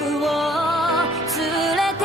連れて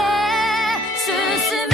進め。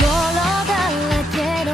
泥だらけの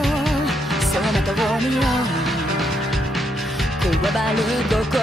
そなたをくわばる心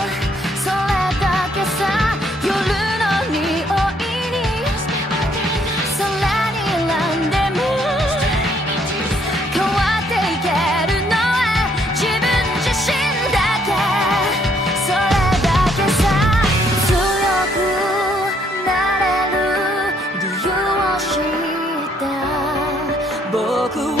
僕を連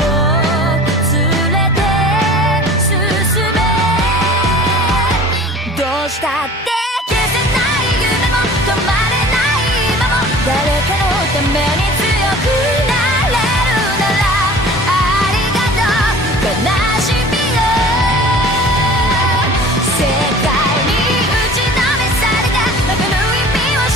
れて進め。どうしたって消せない夢も止まれない今も。誰かのために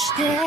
して